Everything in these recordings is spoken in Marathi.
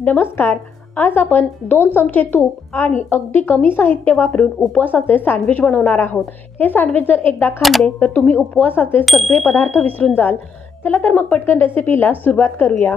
नमस्कार. आज आपण दोन चमचे तूप आणि अगदी कमी साहित्य वापरून उपवासाचे सँडविच बनवणार आहोत. हे सँडविच जर एकदा खाल्ले तर तुम्ही उपवासाचे सगळे पदार्थ विसरून जाल. चला तर मग पटकन रेसिपीला सुरुवात करूया.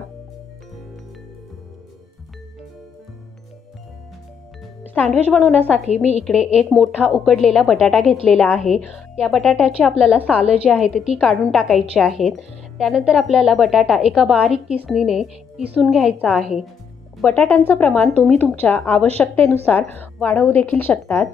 सँडविच बनवण्यासाठी मी इकडे एक मोठा उकडलेला बटाटा घेतलेला आहे. या बटाट्याची आपल्याला सालं जी आहेत ती काढून टाकायची आहेत. त्यानंतर आपल्याला बटाटा एका बारीक किसणीने किसून घ्यायचा आहे. बटाट्यांचं प्रमाण तुम्ही तुमच्या आवश्यकतेनुसार वाढवू देखील शकतात.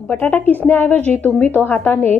बटाटा किसण्याऐवजी तुम्ही तो हाताने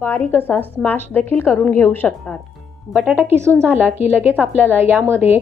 बारीक असा स्मॅश देखील करून घेऊ शकतात. बटाटा किसून झाला की लगेच आपल्याला यामध्ये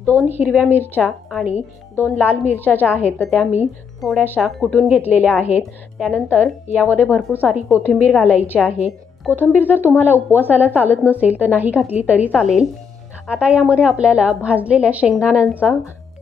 दोन हिरव्या मिरच्या आणि दोन लाल मिरच्या ज्या आहेत तर त्या मी थोड्याशा कुटून घेतलेल्या आहेत. त्यानंतर यामध्ये भरपूर सारी कोथिंबीर घालायची आहे. कोथिंबीर जर तुम्हाला उपवासाला चालत नसेल तर नाही घातली तरी चालेल. आता यामध्ये आपल्याला भाजलेल्या शेंगदाण्यांचा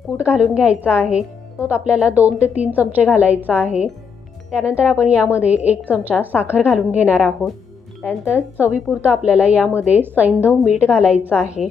कूट घालून घ्यायचा आहे. तो आपल्याला दोन ते तीन चमचे घालायचा आहे. त्यानंतर आपण यामध्ये एक चमचा साखर घालून घेणार आहोत. त्यानंतर चवीपुरतं आपल्याला यामध्ये सैंधव मीठ घालायचं आहे.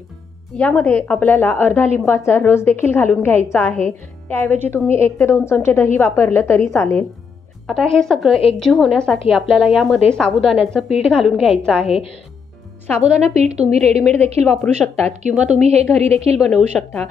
यामध्ये आपल्याला अर्धा लिंबाचा रस देखील घालून घ्यायचा आहे. त्याऐवजी तुम्ही एक ते दोन चमचे दही वापरलं तरी चालेल. आता हे सगळं एकजीव होण्यासाठी आपल्याला यामध्ये साबुदाण्याचं पीठ घालून घ्यायचं आहे. साबुदाणा पीठ तुम्ही रेडीमेड देखील वापरू शकतात किंवा तुम्ही हे घरी देखील बनवू शकता.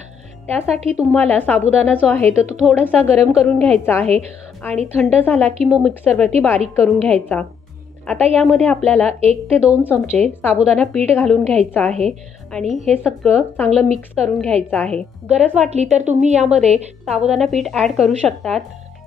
त्यासाठी तुम्हाला साबुदाणा जो आहे तर तो थोडासा गरम करून घ्यायचा आहे आणि थंड झाला की मग मिक्सरवरती बारीक करून घ्यायचा. आता यामध्ये आपल्याला एक ते दोन चमचे साबुदाणा पीठ घालून घ्यायचं आहे आणि हे सगळं चांगलं मिक्स करून घ्यायचं आहे. गरज वाटली तर तुम्ही यामध्ये साबुदाणा पीठ ॲड करू शकतात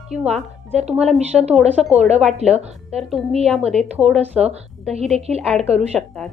किंवा जर तुम्हाला मिश्रण थोडंसं कोरडं वाटलं तर तुम्ही यामध्ये थोडंसं दही देखील ॲड करू शकतात.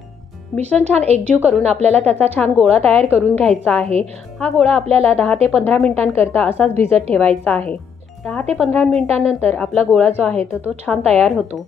मिश्रण छान एकजीव करून आपल्याला त्याचा छान गोळा तयार करून घ्यायचा आहे. हा गोळा आपल्याला दहा ते पंधरा मिनिटांकरता असाच भिजत ठेवायचा आहे. दहा ते पंधरा मिनिटांनंतर आपला गोळा जो आहे तर तो छान तयार होतो.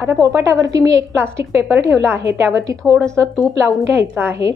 आता पोळपाटावरती मी एक प्लास्टिक पेपर ठेवला आहे. त्यावरती थोडंसं तूप लावून घ्यायचं आहे.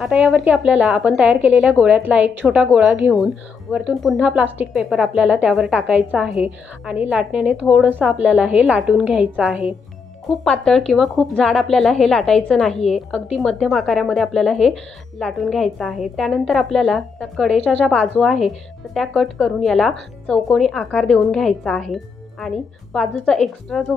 आता यावरती आपल्याला आपण तयार केलेल्या गोळ्यातला एक छोटा गोळा घेऊन वरतून पुन्हा प्लास्टिक पेपर आपल्याला त्यावर टाकायचा आहे. आणि लाटण्याने थोडंसं आपल्याला हे लाटून घ्यायचं आहे. खूप पातळ किंवा खूप जाड आपल्याला हे लाटायचं नाही आहे अगदी मध्यम आकारामध्ये आपल्याला हे लाटून घ्यायचं आहे. त्यानंतर आपल्याला त्या कडेच्या ज्या बाजू आहे तर त्या कट करून याला चौकोनी आकार देऊन घ्यायचा आहे. आणि बाजूचा एक्स्ट्रा जो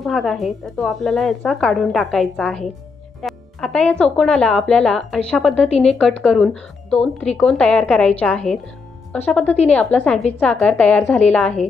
भाग आहे तर तो आपल्याला याचा काढून टाकायचा आहे. आता या चौकोनाला आपल्याला अशा पद्धतीने कट करून दोन त्रिकोण तयार करायचे आहेत. अशा पद्धतीने आपला सँडविचचा आकार तयार झालेला आहे.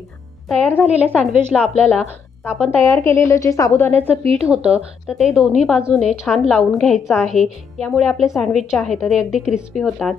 तयार झालेल्या सँडविचला आपल्याला आपण तयार केलेलं जे साबुदाण्याचं पीठ होतं तर ते दोन्ही बाजूने छान लावून घ्यायचं आहे. यामुळे आपले सँडविच जे आहेत ते अगदी क्रिस्पी होतात.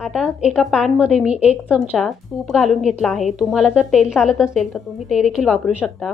आता एका पॅनमध्ये मी एक चमचा तूप घालून घेतला आहे. तुम्हाला जर तेल चालत असेल तर तुम्ही ते देखील वापरू शकता.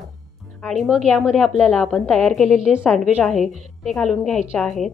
आणि मग यामध्ये आपल्याला आपण तयार केलेले जे सँडविच आहे ते घालून घ्यायचे आहेत.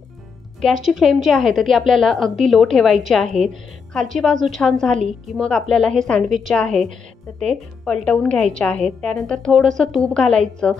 गॅसची फ्लेम जी आहे तर ती आपल्याला अगदी लो ठेवायची आहे. खालची बाजू छान झाली की मग आपल्याला हे सँडविच जे आहे तर ते पलटवून घ्यायचे आहेत त्यानंतर थोडंसं तूप घालायचं.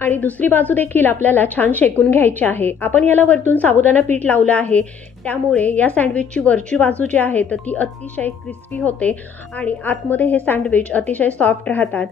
आणि दुसरी बाजू देखील आपल्याला छान शेकून घ्यायची आहे. आपण याला वरतून साबुदाणा पीठ लावलं आहे. त्यामुळे या सँडविचची वरची बाजू जी आहे तर ती अतिशय क्रिस्पी होते आणि आतमध्ये हे सँडविच अतिशय सॉफ्ट राहतात.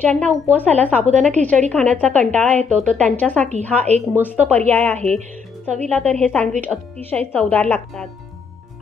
ज्यांना उपवासाला साबुदाणा खिचडी खाण्याचा कंटाळा येतो तर त्यांच्यासाठी हा एक मस्त पर्याय आहे. चवीला तर हे सँडविच अतिशय चवदार लागतात.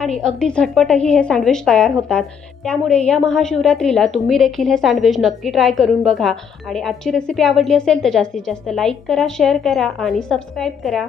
आणि अगदी झटपटही हे सँडविच तयार होतात. त्यामुळे या महाशिवरात्रीला तुम्ही देखील हे सँडविच नक्की ट्राय करून बघा. आणि आजची रेसिपी आवडली असेल तर जास्तीत जास्त लाईक करा शेअर करा आणि सबस्क्राईब करा.